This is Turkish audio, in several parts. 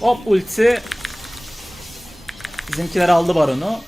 Hop ulti. Bizimkiler aldı baronu.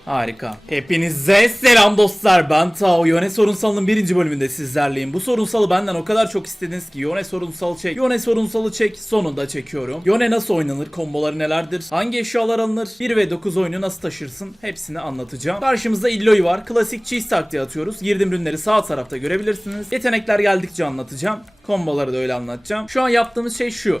Harika. Hepinize selam dostlar. Ben Tao. Yone sorunsalının birinci bölümünde sizlerleyim. Bu sorunsalı benden o kadar çok istediniz ki Yone sorunsalı çek. Yone sorunsalı çek. Sonunda çekiyorum. Yone nasıl oynanır? Komboları nelerdir? Hangi eşyalar alınır? 1 ve 9 oyunu nasıl taşırsın? Hepsini anlatacağım. Karşımızda Illoy var. Klasik cheese taktiği atıyoruz. Girdim ürünleri sağ tarafta görebilirsiniz. Yetenekler geldikçe anlatacağım. Komboları da öyle anlatacağım. Şu an yaptığımız şey şu.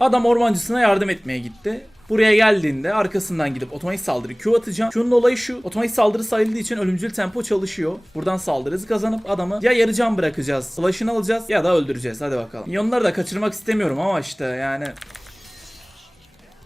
Adam ormancısına yardım etmeye gitti. Buraya geldiğinde arkasından gidip otomatik saldırı Q atacağım. Şunun olayı şu. Otomatik saldırı sayıldığı için ölümcül tempo çalışıyor. Buradan saldırı hızı kazanıp adamı ya yarı can bırakacağız. Flash'ını alacağız ya da öldüreceğiz. Hadi bakalım. Minyonları da kaçırmak istemiyorum ama işte yani.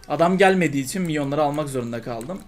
Adam gelmediği için minyonları almak zorunda kaldım.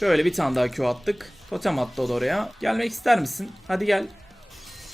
Şöyle bir tane daha Q attık. Totem attı o da oraya. Gelmek ister misin? Hadi gel.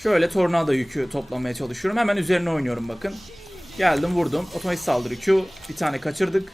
Şöyle tornado yükü toplamaya çalışıyorum. Hemen üzerine oynuyorum bakın. Geldim vurdum. Otomatik saldırı Q. Bir tane kaçırdık.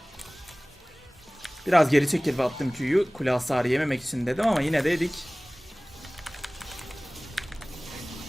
Biraz geri çekilip attım Q'yu. Kule hasarı yememek için dedim ama yine de yedik.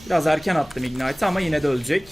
Biraz erken attım Ignite'ı ama yine de ölecek.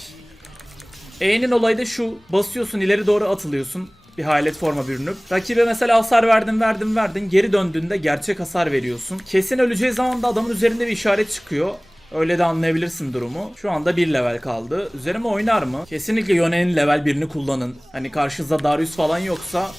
E'nin olayı da şu. Basıyorsun ileri doğru atılıyorsun. Bir hayalet forma bürünüp. Rakibe mesela hasar verdin verdin verdin. Geri döndüğünde gerçek hasar veriyorsun. Kesin öleceği zaman da adamın üzerinde bir işaret çıkıyor. Öyle de anlayabilirsin durumu. Şu anda bir level kaldı. Üzerime oynar mı? Kesinlikle Yone'nin level birini kullanın. Hani karşınızda Darius falan yoksa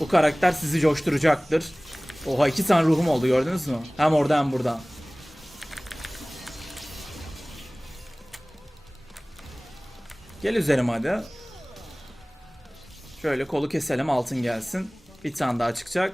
bu karakter sizi coşturacaktır. Oha iki tane ruhum oldu gördünüz mü? Hem orada hem buradan. Gel üzerime hadi. Şöyle kolu keselim altın gelsin. Bir tane daha çıkacak.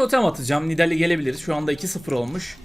Totem atacağım. Nidali gelebilir. Şu anda 2-0 olmuş.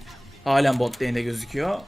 Halen bot lane'de gözüküyor.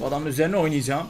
Bu adamın üzerine oynayacağım.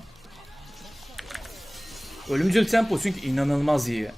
Ölümcül tempo çünkü inanılmaz iyi.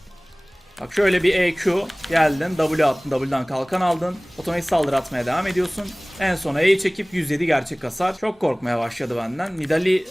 Bak şöyle bir EQ geldin W attın W'dan kalkan aldın otomatik saldırı atmaya devam ediyorsun en sona E'yi çekip 107 gerçek hasar çok korkmaya başladı benden Nidali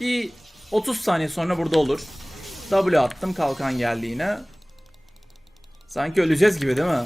bir 30 saniye sonra burada olur W attım kalkan geldi yine Sanki öleceğiz gibi değil mi?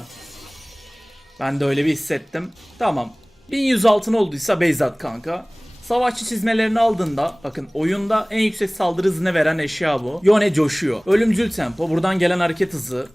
Ben de öyle bir hissettim. Tamam. 1100 altın olduysa base at kanka. Savaşçı çizmelerini aldığında bakın oyunda en yüksek saldırı hızını veren eşya bu. Yone coşuyor. Ölümcül tempo. Buradan gelen hareket hızı.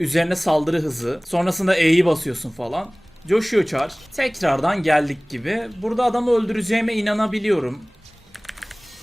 Üzerine saldırı hızı. Sonrasında E'yi basıyorsun falan. Coşuyor çar. Tekrardan geldik gibi. Burada adamı öldüreceğime inanabiliyorum.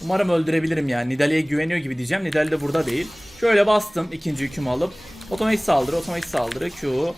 Umarım öldürebilirim yani. Nidalee'ye güveniyor gibi diyeceğim. Nidale de burada değil. Şöyle bastım ikinci hükümü alıp. Otomatik saldırı, otomatik saldırı, Q.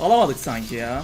Alamadık sanki ya.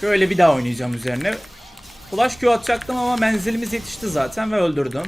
Şöyle bir daha oynayacağım üzerine. Flash Q atacaktım ama menzilimiz yetişti zaten ve öldürdüm.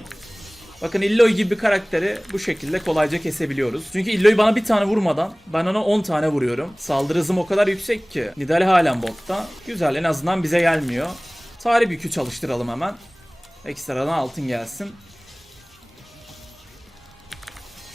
Bakın Illoy gibi bir karakteri bu şekilde kolayca kesebiliyoruz. Çünkü Illoy bana bir tane vurmadan ben ona 10 tane vuruyorum. Saldırı hızım o kadar yüksek ki. Nidale halen botta. Güzel en azından bize gelmiyor. Tarih yükü çalıştıralım hemen. Ekstradan altın gelsin.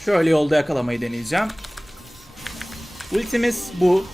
Şöyle yolda yakalamayı deneyeceğim. Ultimiz bu.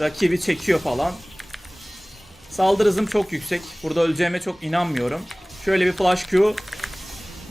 Rakibi çekiyor falan. Saldırı hızım çok yüksek. Burada öleceğime çok inanmıyorum. Şöyle bir flash Q.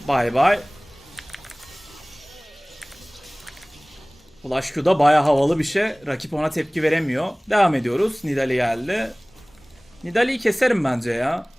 Bye bye. Flash Q da baya havalı bir şey. Rakip ona tepki veremiyor. Devam ediyoruz. Nidali geldi. Nidalee'yi keserim bence ya.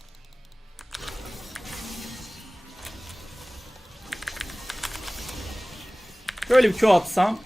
Böyle bir Q atsam.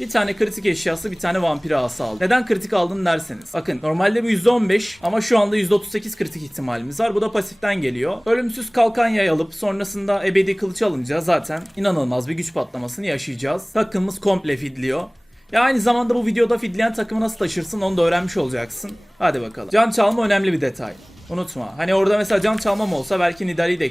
Bir tane kritik eşyası bir tane vampir ağası aldım. Neden kritik aldın derseniz. Bakın normalde bu %15 ama şu anda %38 kritik ihtimalimiz var. Bu da pasiften geliyor. Ölümsüz kalkan yay alıp sonrasında ebedi kılıç alınca zaten inanılmaz bir güç patlamasını yaşayacağız. Takımımız komple fidliyor. Ya aynı zamanda bu videoda fidleyen takımı nasıl taşırsın onu da öğrenmiş olacaksın. Hadi bakalım. Can çalma önemli bir detay. Unutma. Hani orada mesela can çalmam olsa belki Nidalee'yi de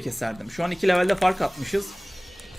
keserdim. Şu an iki levelde fark atmışız.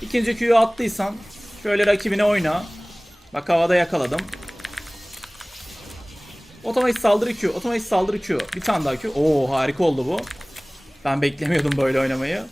İkinci Q'yu attıysan şöyle rakibine oyna. Bak havada yakaladım. Otomatik saldırı Q. Otomatik saldırı Q. Bir tane daha Q. Oo harika oldu bu. Ben beklemiyordum böyle oynamayı.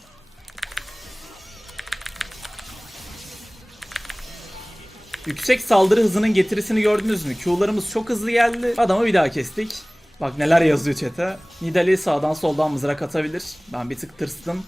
Yüksek saldırı hızının getirisini gördünüz mü? Q'larımız çok hızlı geldi. Adamı bir daha kestik. Bak neler yazıyor chat'e. Nidali sağdan soldan mızrak atabilir. Ben bir tık tırstım.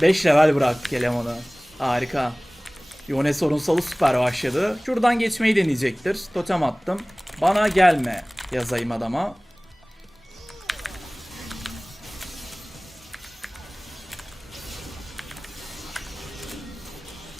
5 level bıraktık elemanı. Harika. Yone sorunsalı süper başladı. Şuradan geçmeyi deneyecektir. Totem attım. Bana gelme yazayım adama.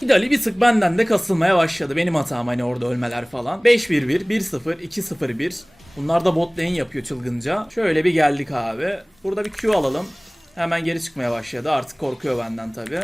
Hidali bir tık benden de kasılmaya başladı. Benim hatam hani orada ölmeler falan. 5-1-1, 1-0, 2-0-1. Bunlar da bot lane yapıyor çılgınca. Şöyle bir geldik abi. Burada bir Q alalım. Hemen geri çıkmaya başladı. Artık korkuyor benden tabi.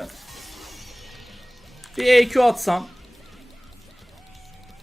Bir EQ atsam.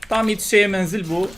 Tam yetişeceği menzil bu.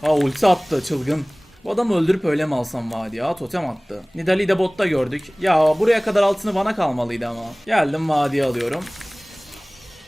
Ha ulti attı çılgın. Bu adamı öldürüp öyle mi alsam vadi ya? Totem attı. Nidalee'yi de botta gördük. Ya buraya kadar altını bana kalmalıydı ama. Geldim vadiye alıyorum.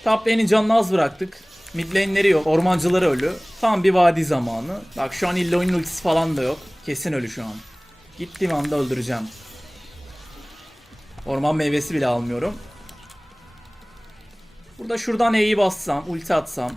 Top lane'in canını az bıraktık. Mid lane'leri yok. Ormancıları ölü. Tam bir vadi zamanı. Bak şu an Illoy'un ultisi falan da yok. Kesin ölü şu an. Gittiğim anda öldüreceğim. Orman meyvesi bile almıyorum. Burada şuradan E'yi bassam, ulti atsam.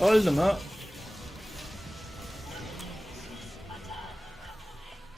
Öldü mü?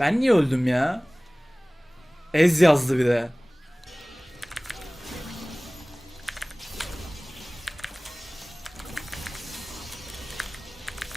Ben niye öldüm ya? Ez yazdı bir de.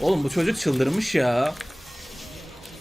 Oğlum bu çocuk çıldırmış ya.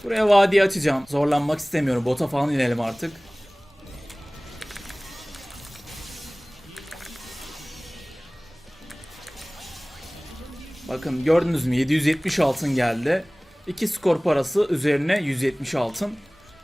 Buraya vadi açacağım. Zorlanmak istemiyorum. Bota falan inelim artık. Bakın gördünüz mü 770 altın geldi. 2 skor parası üzerine 170 altın.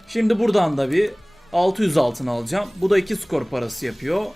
Şimdi buradan da bir 600 altın alacağım. Bu da 2 skor parası yapıyor.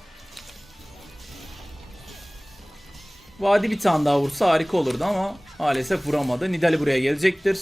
Vadi bir tane daha vursa harika olurdu ama maalesef vuramadı. Nidali buraya gelecektir.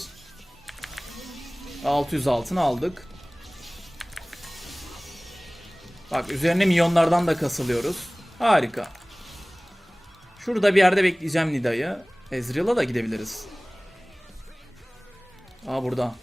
600 altın aldık. Bak üzerine milyonlardan da kasılıyoruz. Harika. Şurada bir yerde bekleyeceğim Nida'yı. Ezreal'a da gidebiliriz. Aa burada.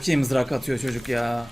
Çok iyi mızrak atıyor çocuk ya.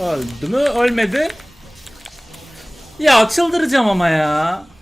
Öldü mü? Ölmedi. Ya çıldıracağım ama ya.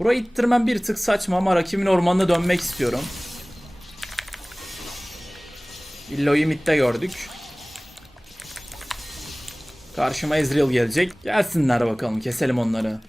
Burayı ittirmem bir tık saçma ama rakibin ormanına dönmek istiyorum. Illo'yu midde gördük. Karşıma Ezreal gelecek. Gelsinler bakalım keselim onları.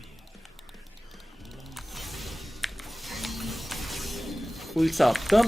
Ulti attım.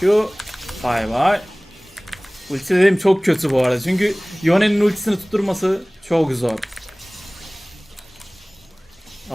Q. Bay bay. Ulti dediğim çok kötü bu arada. Çünkü Yone'nin ultisini tutturması çok zor.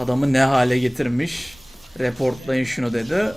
Adamı ne hale getirmiş. Reportlayın şunu dedi.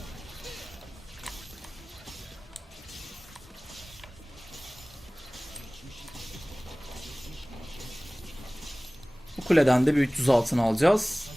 Bu kuleden de bir 300 altın alacağız.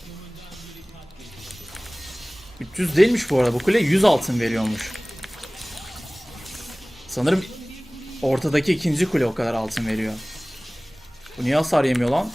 300 değilmiş bu arada. Bu kule 100 altın veriyormuş. Sanırım ortadaki ikinci kule o kadar altın veriyor. Bu niye hasar yemiyor lan?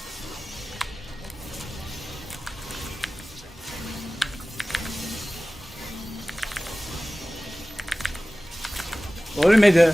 Ölmedi.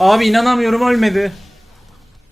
Abi inanamıyorum ölmedi.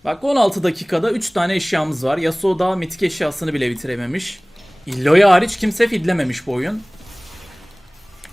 Bak 16 dakikada 3 tane eşyamız var. Yasuo daha mitik eşyasını bile bitirememiş. Illo'ya hariç kimse fidlememiş bu oyun.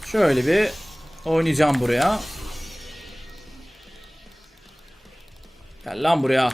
Şöyle bir oynayacağım buraya. Gel lan buraya.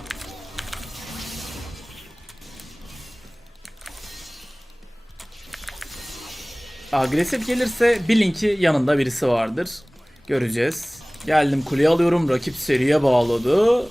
Agresif gelirse bilin ki yanında birisi vardır. Göreceğiz. Geldim kuleyi alıyorum. Rakip seriye bağladı.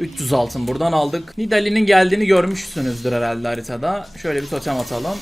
300 altın buradan aldık. Nidalee'nin geldiğini görmüşsünüzdür herhalde haritada. Şöyle bir totem atalım.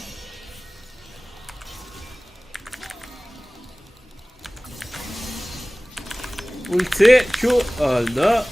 Ulti Q öldü.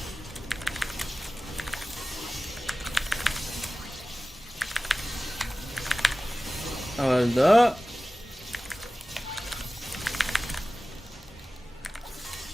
Öldü.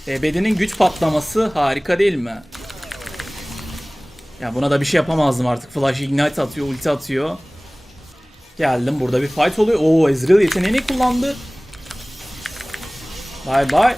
Ebedi'nin güç patlaması harika değil mi? Ya buna da bir şey yapamazdım artık. Flash Ignite atıyor, ulti atıyor. Geldim burada bir fight oluyor. Oo Ezreal yeteneğini kullandı. Bye bye.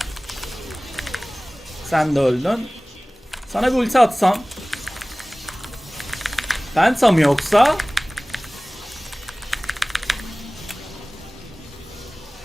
Sen de öldün. Sana bir ulti atsam. Mı yoksa?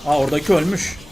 Aa oradaki ölmüş.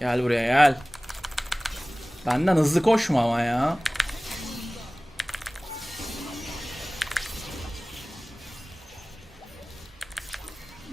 Gel buraya gel. Benden hızlı koşma ama ya.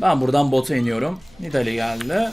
Ben buradan bota iniyorum. Nidali geldi.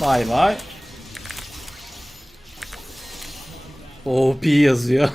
Bay bay. OP yazıyor.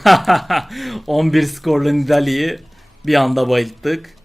11 skorlu Nidalee'yi bir anda bayılttık.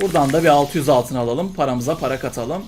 Buradan da bir 600 altın alalım. Paramıza para katalım.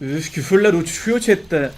Üf küfürler uçuşuyor chatte.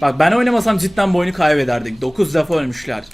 Bak ben oynamasam cidden bu oyunu kaybederdik. 9 defa ölmüşler.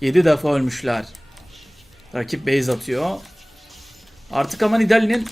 7 defa ölmüşler. Rakip base atıyor. Artık ama Nidalee'nin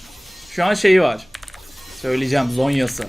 şu an şeyi var. Söyleyeceğim Zonya'sı.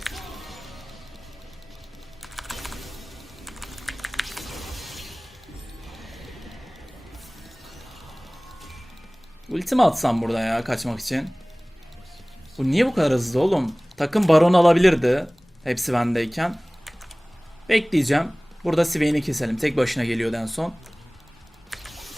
Ulti mi atsam burada ya kaçmak için? Bu niye bu kadar hızlı oğlum? Takım baron alabilirdi. Hepsi bendeyken. Bekleyeceğim. Burada Swain'i keselim. Tek başına geliyordu en son.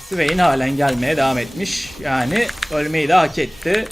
Swain halen gelmeye devam etmiş. Yani ölmeyi de hak etti.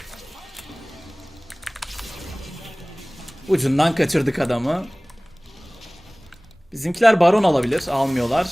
Ucundan kaçırdık adamı. Bizimkiler baron alabilir. Almıyorlar.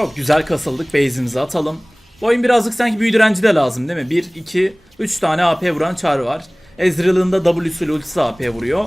Çok güzel kasıldık. Base'imizi atalım. Bu oyun birazcık sanki büyü direnci de lazım değil mi? 1, 2, 3 tane AP vuran çar var. Ezreal'ın da W'su ile ultisi AP vuruyor.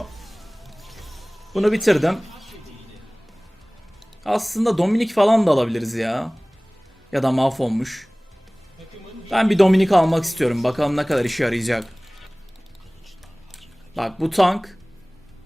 Bunu bitirdim. Aslında Dominik falan da alabiliriz ya. Ya da mahvolmuş. Ben bir Dominik almak istiyorum. Bakalım ne kadar işe yarayacak. Bak bu tank.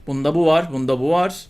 Bunda bu var. Bunda bu var.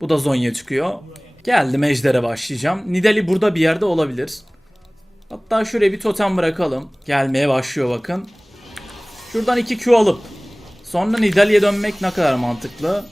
Bu da Zonya çıkıyor. Geldim Ejder'e başlayacağım. Nidali burada bir yerde olabilir. Hatta şuraya bir totem bırakalım. Gelmeye başlıyor bakın. Şuradan 2 Q alıp sonra Nidalee'ye dönmek ne kadar mantıklı.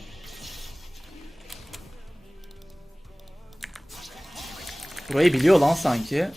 Burayı biliyor lan sanki.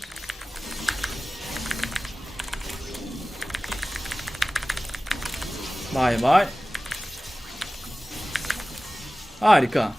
Bay bay. Harika.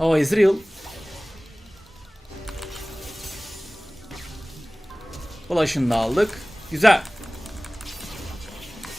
O Ezreal. Flash'ını da aldık. Güzel.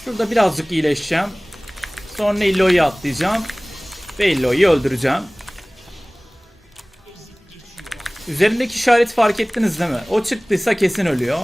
Şurada birazcık iyileşeceğim. Sonra Illo'yu atlayacağım. Ve Illo'yu öldüreceğim. Üzerindeki işareti fark ettiniz değil mi? O çıktıysa kesin ölüyor.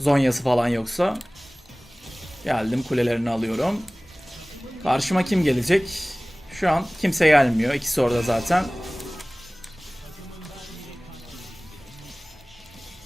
Zonyası falan yoksa. Geldim kulelerini alıyorum. Karşıma kim gelecek? Şu an kimse gelmiyor. İkisi orada zaten.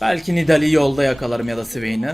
Belki Nidalee'yi yolda yakalarım ya da Swain'i.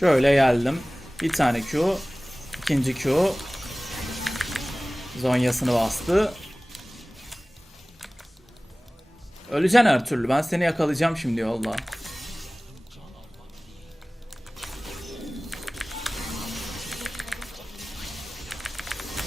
Şöyle geldim. Bir tane Q. ikinci Q. Zonyasını bastı. Öleceksin her türlü. Ben seni yakalayacağım şimdi yolda.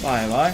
Vay vay.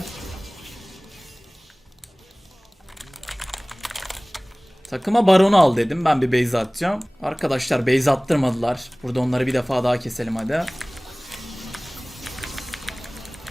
Takıma baronu al dedim. Ben bir base atacağım. Arkadaşlar base attırmadılar. Burada onları bir defa daha keselim hadi.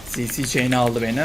CC chain'i aldı beni.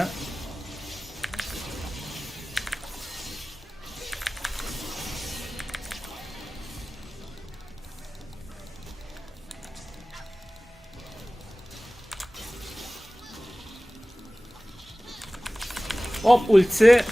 Hop ulti.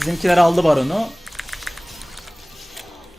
Bizimkiler aldı baronu.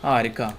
Harika.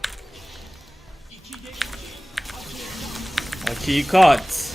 Hakikat.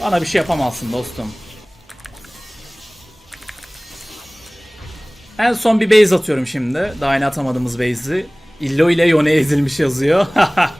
Bana bir şey yapamazsın dostum. En son bir base atıyorum şimdi. Daha yeni atamadığımız base'i. Illo ile Yone ezilmiş yazıyor.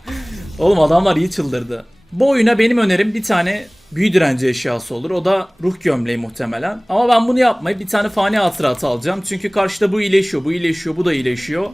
Oğlum adamlar iyi çıldırdı. Bu oyuna benim önerim bir tane büyü direnci eşyası olur. O da ruh gömleği muhtemelen. Ama ben bunu yapmayıp bir tane fani hatıratı alacağım. Çünkü karşıda bu iyileşiyor, bu iyileşiyor, bu da iyileşiyor.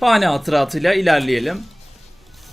Fani hatıratıyla ilerleyelim.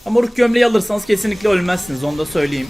Ama ruh gömleği alırsanız kesinlikle ölmezsiniz onu da söyleyeyim.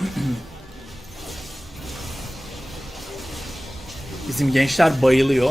Bizim gençler bayılıyor.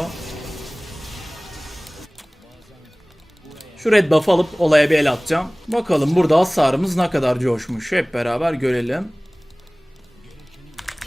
Şu red buff alıp olaya bir el atacağım. Bakalım burada hasarımız ne kadar coşmuş. Hep beraber görelim.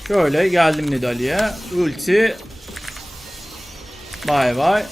Şöyle geldim Nidalee'ye. Ulti. Bay bay.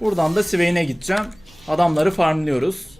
Buradan da Swain'e gideceğim. Adamları farmlıyoruz.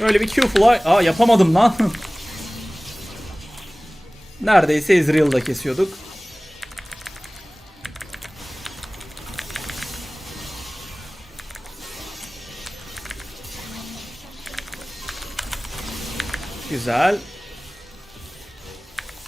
Böyle bir Q-Fly. Aa yapamadım lan. Neredeyse Ezreal'da kesiyorduk. Güzel.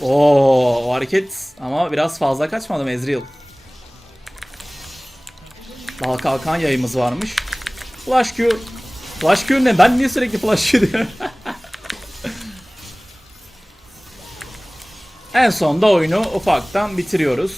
Oo, o hareket ama biraz fazla kaçmadım Ezreal. Dal kalkan yayımız varmış. Flash Q. Flash Q ne? Ben niye sürekli Flash Q diyorum? en sonda oyunu ufaktan bitiriyoruz.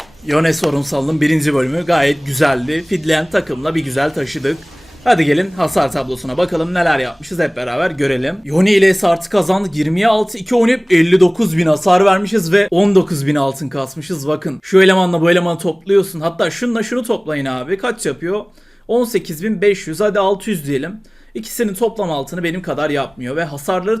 Yone sorunsalının birinci bölümü gayet güzeldi. Fidleyen takımla bir güzel taşıdık. Hadi gelin hasar tablosuna bakalım neler yapmışız hep beraber görelim. Yone ile artı kazandık 20'ye 6 2 oynayıp 59 bin hasar vermişiz ve 19 bin altın kasmışız. Bakın şu elemanla bu elemanı topluyorsun. Hatta şununla şunu toplayın abi. Kaç yapıyor? 18.500 hadi 600 diyelim. İkisinin toplam altını benim kadar yapmıyor ve hasarları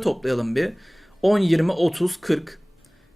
toplayalım bir. 10, 20, 30, 40.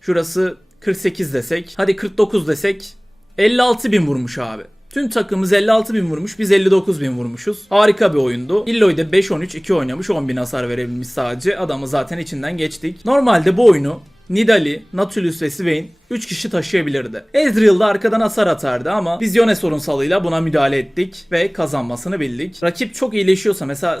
Şurası 48 desek. Hadi 49 desek. 56 bin vurmuş abi. Tüm takımımız 56 bin vurmuş. Biz 59 bin vurmuşuz. Harika bir oyundu. Illoy da 5-13-2 oynamış. 10 bin hasar verebilmiş sadece. Adamı zaten içinden geçtik. Normalde bu oyunu Nidali, Nautilus ve Swain 3 kişi taşıyabilirdi. Ezreal da arkadan hasar atardı ama biz Yone sorunsalıyla buna müdahale ettik ve kazanmasını bildik. Rakip çok iyileşiyorsa mesela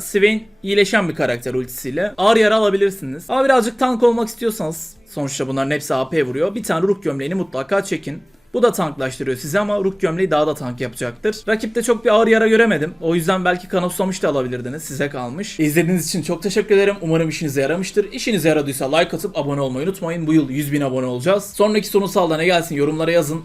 Swain iyileşen bir karakter ultisiyle ağır yara alabilirsiniz. Ama birazcık tank olmak istiyorsanız sonuçta bunların hepsi AP vuruyor. Bir tane ruh gömleğini mutlaka çekin. Bu da tanklaştırıyor sizi ama Rook gömleği daha da tank yapacaktır. Rakipte çok bir ağır yara göremedim. O yüzden belki kanıtsamış da alabilirdiniz. Size kalmış. İzlediğiniz için çok teşekkür ederim. Umarım işinize yaramıştır. İşinize yaradıysa like atıp abone olmayı unutmayın. Bu yıl 100 bin abone olacağız. Sonraki sorunsalda ne gelsin yorumlara yazın.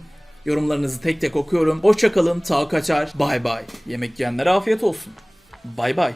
Yorumlarınızı tek tek okuyorum. Hoşçakalın. Ta kaçar. Bay bay. Yemek yiyenlere afiyet olsun. Bay bay.